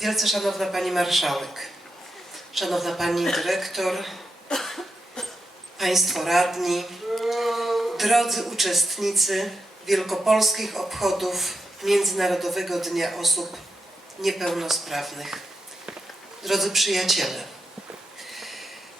Wielce Szanowna Pani Marszałek, Szanowna Pani Dyrektor, Państwo Radni, drodzy uczestnicy wielkopolskich obchodów Międzynarodowego Dnia Osób Niepełnosprawnych, drodzy przyjaciele.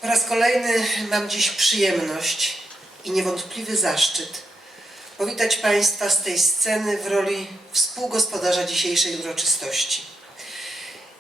Po raz kolejny mam dziś przyjemność i niewątpliwy zaszczyt powitać Państwa z tej sceny w roli współgospodarza dzisiejszej uroczystości.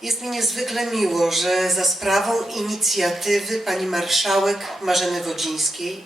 Jest mi niezwykle miło, że za sprawą inicjatywy pani marszałek Marzeny Wodzińskiej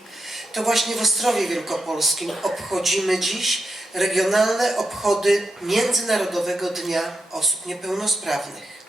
to właśnie w Ostrowie Wielkopolskim obchodzimy dziś regionalne obchody Międzynarodowego Dnia Osób Niepełnosprawnych.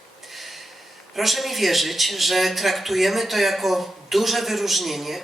Proszę mi wierzyć, że traktujemy to jako duże wyróżnienie,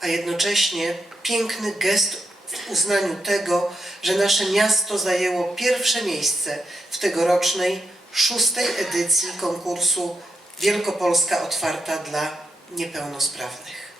a jednocześnie piękny gest w uznaniu tego, że nasze miasto zajęło pierwsze miejsce w tegorocznej szóstej edycji konkursu Wielkopolska Otwarta dla Niepełnosprawnych.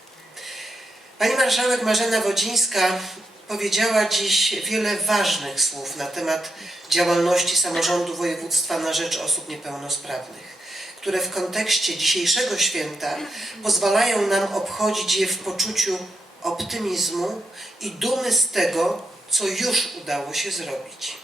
Pani marszałek Marzena Wodzińska powiedziała dziś wiele ważnych słów na temat działalności samorządu województwa na rzecz osób niepełnosprawnych, które w kontekście dzisiejszego święta pozwalają nam obchodzić je w poczuciu optymizmu i dumy z tego, co już udało się zrobić.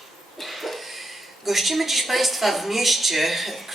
Gościmy dziś Państwa w mieście,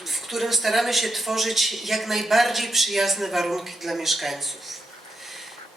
w którym staramy się tworzyć jak najbardziej przyjazne warunki dla mieszkańców.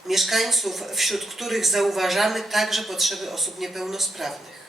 Mieszkańców, wśród których zauważamy także potrzeby osób niepełnosprawnych.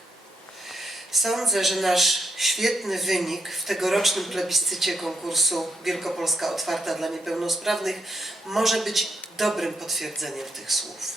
Sądzę, że nasz świetny wynik w tegorocznym plebiscycie konkursu Wielkopolska Otwarta dla Niepełnosprawnych może być dobrym potwierdzeniem tych słów.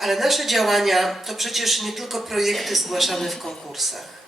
Ale nasze działania to przecież nie tylko projekty zgłaszane w konkursach.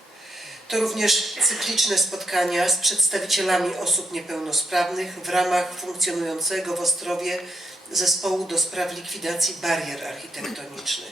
To również cykliczne spotkania z przedstawicielami osób niepełnosprawnych w ramach funkcjonującego w Ostrowie Zespołu do spraw likwidacji barier architektonicznych.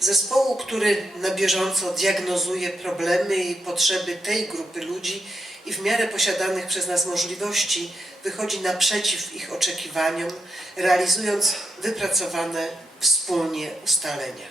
Zespołu, który na bieżąco diagnozuje problemy i potrzeby tej grupy ludzi i w miarę posiadanych przez nas możliwości wychodzi naprzeciw ich oczekiwaniom, realizując wypracowane wspólnie ustalenia.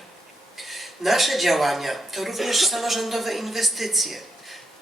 Nasze działania to również samorządowe inwestycje,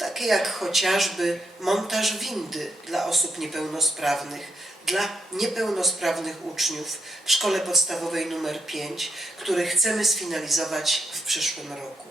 takie jak chociażby montaż windy dla osób niepełnosprawnych, dla niepełnosprawnych uczniów w szkole podstawowej numer 5, który chcemy sfinalizować w przyszłym roku.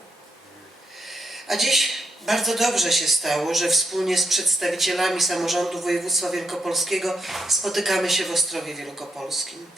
A dziś bardzo dobrze się stało, że wspólnie z przedstawicielami samorządu województwa wielkopolskiego spotykamy się w Ostrowie Wielkopolskim,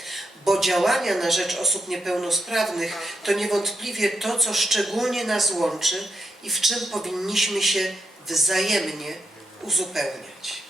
bo działania na rzecz osób niepełnosprawnych to niewątpliwie to, co szczególnie nas łączy i w czym powinniśmy się wzajemnie uzupełniać.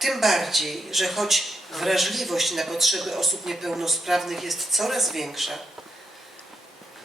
Tym bardziej, że choć wrażliwość na potrzeby osób niepełnosprawnych jest coraz większa,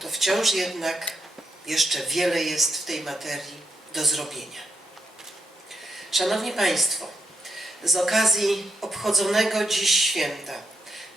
to wciąż jednak jeszcze wiele jest w tej materii do zrobienia. Szanowni Państwo, z okazji obchodzonego dziś święta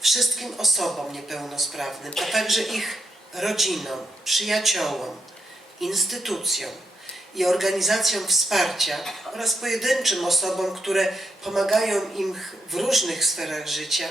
wszystkim osobom niepełnosprawnym, a także ich rodzinom, przyjaciołom, instytucjom i organizacjom wsparcia oraz pojedynczym osobom, które pomagają im w różnych sferach życia,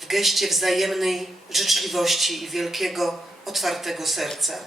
w geście wzajemnej życzliwości i wielkiego, otwartego serca.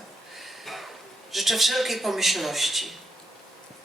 Życzę wszelkiej pomyślności,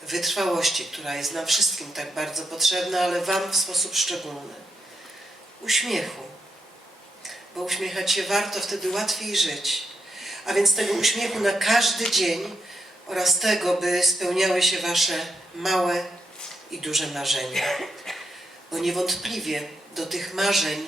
wytrwałości, która jest nam wszystkim tak bardzo potrzebna, ale Wam w sposób szczególny. Uśmiechu, bo uśmiechać się warto, wtedy łatwiej żyć. A więc tego uśmiechu na każdy dzień oraz tego, by spełniały się Wasze małe i duże marzenia. Bo niewątpliwie do tych marzeń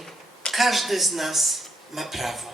każdy z nas ma prawo.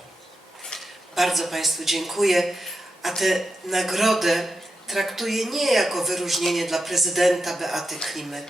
Bardzo Państwu dziękuję, a tę nagrodę traktuję nie jako wyróżnienie dla prezydenta Beaty Klimek.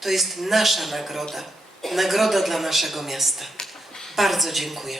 To jest nasza nagroda, nagroda dla naszego miasta. Bardzo dziękuję.